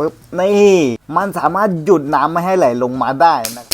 ปึ๊บนี่มันสามารถหยุดน้ำไม่ให้ไหลลงมาได้นะ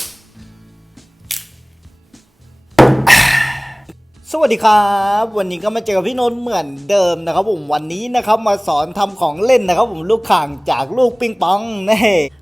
สวัสดีครับ วันนี้ก็มาเจอกับพี่นนท์เหมือนเดิมนะครับผมวันนี้นะครับมาสอนทำของเล่นนะครับผมลูกข่างจากลูกปิงปองนี่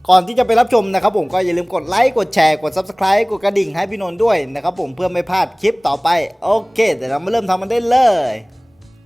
ก่อนที่จะไปรับชมนะครับผมก็อย่าลืมกดไลค์กดแชร์กด subscribe กดกระดิ่งให้พี่นนท์ด้วยนะครับผมเพื่อไม่พลาดคลิปต่อไป โอเคเดี๋ยวเรามาเริ่มทำมันได้เลย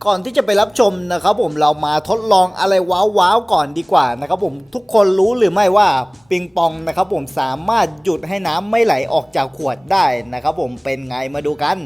ก่อนที่จะไปรับชมนะครับผมเรามาทดลองอะไรว้าวๆก่อนดีกว่านะครับผมทุกคนรู้หรือไม่ว่าปิงปองนะครับผมสามารถหยุดให้น้ำไม่ไหลออกจากขวดได้นะครับผมเป็นไงมาดูกัน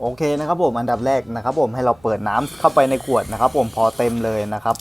โอเคนะครับผมอันดับแรกนะครับผมให้เราเปิดน้ำเข้าไปในขวดนะครับผมพอเต็มเลยนะครับ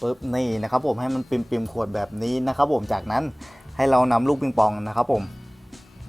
ปึ๊บนี่นะครับผมให้มันปิมปิมขวดแบบนี้นะครับผมจากนั้นให้เรานำลูกปิงปองนะครับผม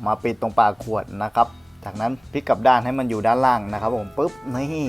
มาปิดตรงปากขวดนะครับ จากนั้นพลิกกลับด้านให้มันอยู่ด้านล่างนะครับผมปึ๊บนี่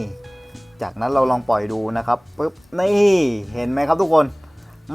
จากนั้นเราลองปล่อยดูนะครับปึ๊บนี่เห็นไหมครับทุกคน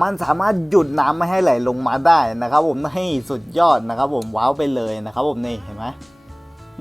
มันสามารถหยุดน้ำไม่ให้ไหลลงมาได้นะครับ ผมนี่สุดยอดนะครับ ผมว้าวไปเลยนะครับ ผมนี่เห็นไหม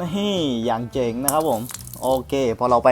นี่อย่างเจ๋งนะครับผมโอเค พอเราไป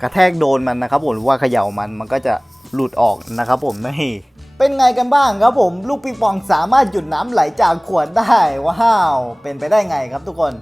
กระแทกโดนมันนะครับ ผมหรือว่าเขย่ามันมันก็จะหลุดออกนะครับ ผมนี่ เป็นไงกันบ้างครับผม ลูกปิงปองสามารถหยุดน้ำไหลจากขวดได้ว้าว เป็นไปได้ไงครับทุกคน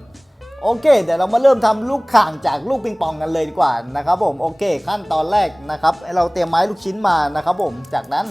โอเค เดี๋ยวเรามาเริ่มทำลูกข่างจากลูกปิงปองกันเลยดีกว่านะครับผมโอเคขั้นตอนแรกนะครับเราเตรียมไม้ลูกชิ้นมานะครับผมจากนั้น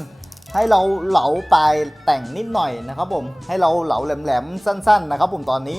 ให้เราเหลาปลายแต่งนิดหน่อยนะครับผมให้เราเหลาแหลมๆสั้น ๆ นะครับ ผมตอนนี้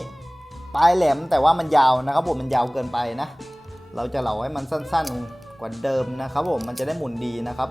ปลายแหลมแต่ว่ามันยาวนะครับ ผมมันยาวเกินไปนะ เราจะเหลาให้มันสั้น ๆ กว่าเดิมนะครับ ผมมันจะได้หมุนดีนะครับ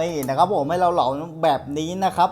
นี่นะครับผมให้เราเหลาแบบนี้นะครับ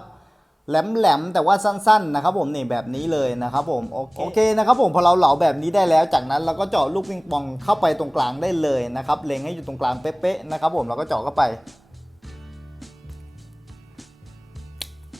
แหลมๆแต่ว่าสั้นๆนะครับผมนี่แบบนี้เลยนะครับผมโอเคโอเคนะครับผมพอเราเหลาแบบนี้ได้แล้วจากนั้นเราก็เจาะลูกปิงปองเข้าไปตรงกลางได้เลยนะครับเล็งให้อยู่ตรงกลางเป๊ะๆนะครับผมเราก็เจาะเข้าไป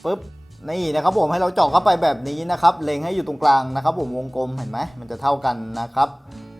ปึ๊บนี่นะครับผมให้เราเจาะเข้าไปแบบนี้นะครับเล็งให้อยู่ตรงกลางนะครับ ผมวงกลมเห็นไหมมันจะเท่ากันนะครับ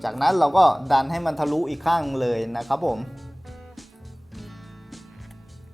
จากนั้นเราก็ดันให้มันทะลุอีกข้างเลยนะครับผม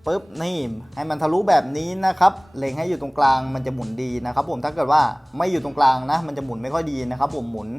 ปุ๊บนี่ให้มันทะลุแบบนี้นะครับเล็งให้อยู่ตรงกลางมันจะหมุนดีนะครับ ผมถ้าเกิดว่าไม่อยู่ตรงกลางนะ มันจะหมุนไม่ค่อยดีนะครับ ผมหมุน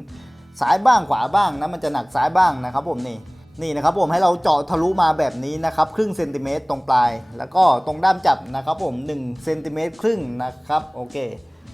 ซ้ายบ้างขวาบ้างนะมันจะหนักซ้ายบ้างนะครับ ผมนี่นี่นะครับผมให้เราเจาะทะลุมาแบบนี้นะครับครึ่งเซนติเมตรตรงปลาย แล้วก็ตรงด้ามจับนะครับ ผม1เซนติเมตรครึ่งนะครับโอเค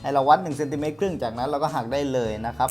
ให้เราวัด1เซนติเมตรครึ่งจากนั้นเราก็หักได้เลยนะครับ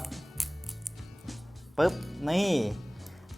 ปุ๊บนี่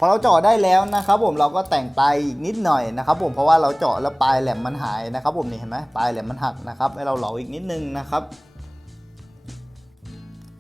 พอเราเจาะได้แล้วนะครับผมเราก็แต่งปลายอีกนิดหน่อยนะครับผมเพราะว่าเราเจาะแล้วปลายแหลมมันหายนะครับผมนี่เห็นไหมปลายแหลมมันหักนะครับให้เราเหลาอีกนิดนึงนะครับ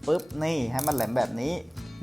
ปึ๊บนี่ให้มันแหลมแบบนี้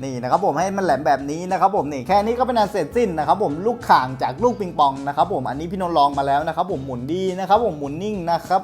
นี่นะครับผมให้มันแหลมแบบนี้นะครับผมนี่แค่นี้ก็เป็นอันเสร็จสิ้นนะครับผมลูกข่างจากลูกปิงปองนะครับผมอันนี้พี่นนท์ลองมาแล้วนะครับผมหมุนดีนะครับผมหมุนนิ่งนะครับ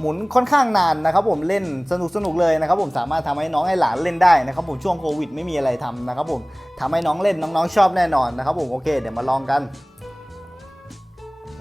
หมุนค่อนข้างนานนะครับผมเล่นสนุกสนุกเลยนะครับผมสามารถทำให้น้องให้หลานเล่นได้นะครับผมช่วงโควิดไม่มีอะไรทำนะครับผมทำให้น้องเล่นน้องๆชอบแน่นอนนะครับผมโอเค เดี๋ยวมาลองกัน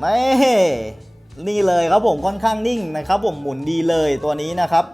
นี่นี่เลยครับผมค่อนข้างนิ่งนะครับผมหมุนดีเลยตัวนี้นะครับ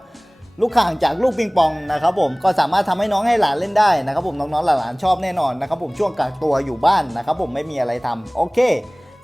ลูกข่างจากลูกปิงปองนะครับผมก็สามารถทำให้น้องให้หลานเล่นได้นะครับผมน้องๆหลานๆชอบแน่นอนนะครับผมช่วงกักตัวอยู่บ้านนะครับผมไม่มีอะไรทำโอเค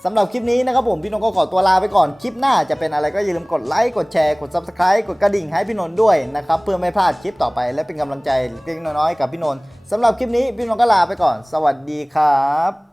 สำหรับคลิปนี้นะครับผมพี่นนท์ก็ขอตัวลาไปก่อนคลิปหน้าจะเป็นอะไรก็อย่าลืมกดไลค์กดแชร์กด subscribe กดกระดิ่งให้พี่นนท์ด้วยนะครับเพื่อไม่พลาดคลิปต่อไปและเป็นกำลังใจเล็กๆน้อยๆกับพี่นนท์สำหรับคลิปนี้พี่นนท์ก็ลาไปก่อน สวัสดีครับ